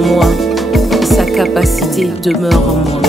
moi, sa capacité demeure en moi.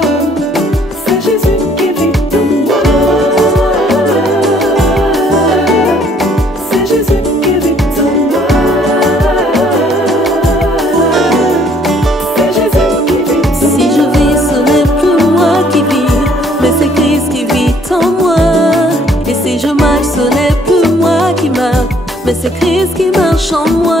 Mais c'est Christ qui marche en moi.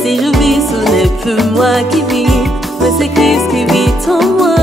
Si je vis, ce n'est plus moi qui vis, mais c'est Christ qui vit en moi.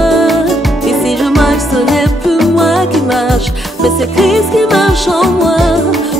Et si je marche, ce n'est plus moi qui marche, mais c'est Christ qui marche en moi.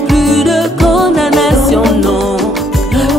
Plus de condamnation, non.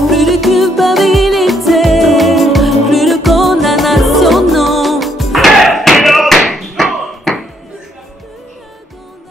Plus de culpabilité, plus de condamnation, non.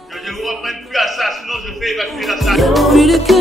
Je ne vous reprenne plus à ça, sinon je fais évacuer la salle. Plus de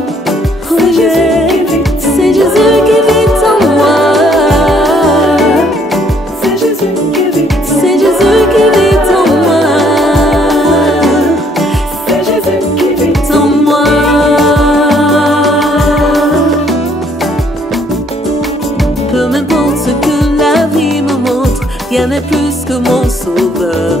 Ce que la vie me montre, rien n'est plus que mon sauveur.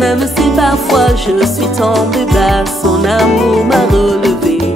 Même si parfois je suis tombé bas, son amour m'a relevé.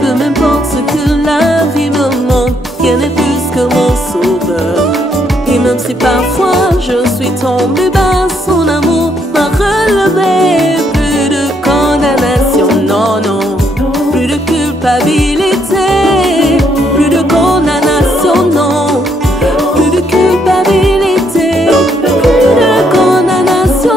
Peu m'importe ce que la vie me montre, rien n'est plus que mon sauveur. Et même si parfois je suis tombé bas, son amour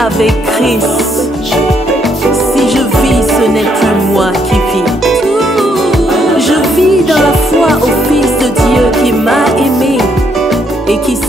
avec Christ. Si je vis, ce n'est plus moi qui vis.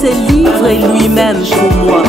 S'est livré lui-même pour moi.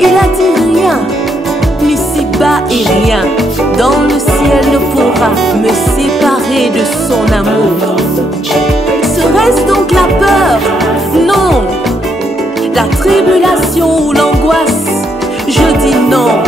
Il a dit rien, l'ici-bas et rien, dans le ciel ne pourra me séparer de son amour. Serait-ce donc la peur? Non. La tribulation ou l'angoisse? Je dis non.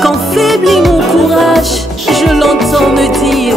Quand faiblit mon courage, je l'entends me dire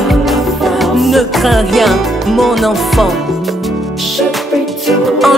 Ne crains rien, mon enfant.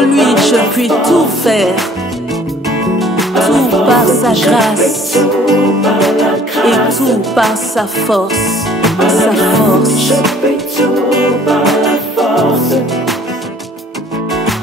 Lui, je puis tout faire. Tout par sa grâce et tout par sa force. Sa force.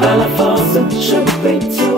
À la force, je fais tout.